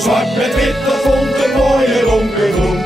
Zwart met wit, dat vond een mooie donkergroen.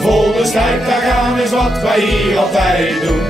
Volle strijd daaraan is wat wij hier altijd doen.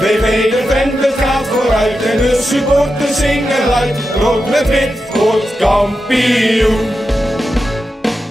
VV de vent, gaat vooruit en de supporters zingen luid. Rood met wit wordt kampioen.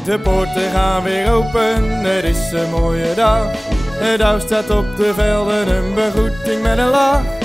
De poorten gaan weer open, het is een mooie dag. Het douw staat op de velden, een begroeting met een lach.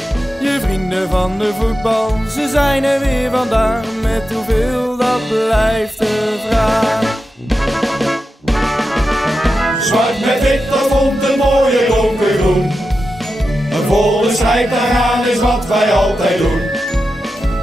Je vrienden van de voetbal, ze zijn er weer vandaag. Met hoeveel, dat blijft de vraag. Zwart met wit, dat vond een mooie donkergroen. Een volle strijd daaraan is wat wij altijd doen.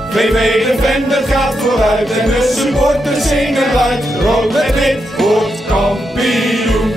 VV de Vender gaat vooruit en de supporters zingen luid. Rood met wit wordt kampioen.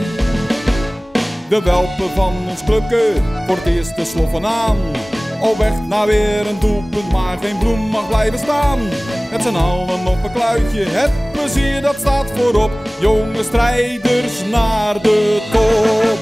De welpen van ons clubke voor het eerst de sloffen aan. Op weg naar weer een doelpunt, maar geen bloem mag blijven staan. Het zijn allen op een kluitje, het plezier dat staat voorop. Jonge strijders naar de top.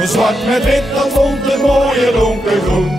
Een zwart met wit, dat vond het mooie donkergroen.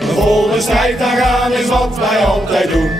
Een volle strijd aangaan is wat wij altijd doen.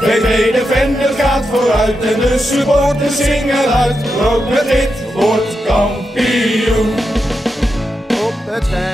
VV de Vender gaat vooruit en de supporters zingen luid. Rood met wit wordt kampioen.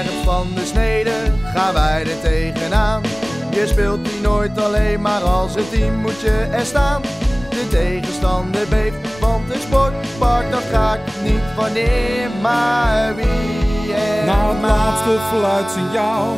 Het scherp van de snede gaan wij er tegenaan. Je speelt die nooit alleen, maar als een team moet je er staan. De tegenstander beeft, want een sportpark dat gaat niet wanneer, maar wie en Na het laatste fluitsignaal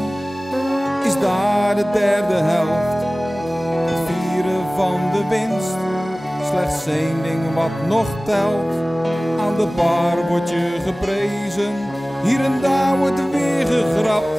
is daar de derde helft. Het vieren van de winst, slechts één ding wat nog telt. Aan de bar word je geprezen, hier en daar wordt er weer gegrapt.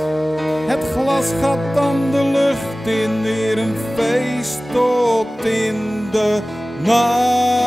Het glas gaat dan de lucht in, weer een feest tot in de nacht.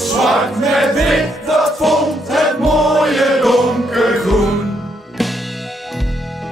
Zwart met wit, dat vond het mooie donkergroen.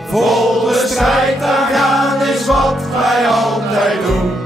Volle strijd aangaan is wat wij altijd doen.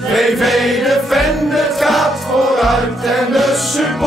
VV de Vender gaat vooruit en de supporters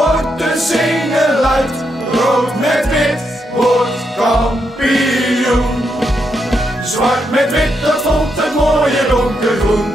donkergroen.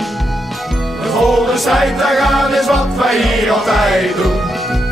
De volle strijd daaraan is wat wij hier altijd doen.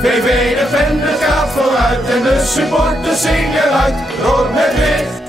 VV de Vender gaat vooruit en de supporters zingen luid. Rood met wit.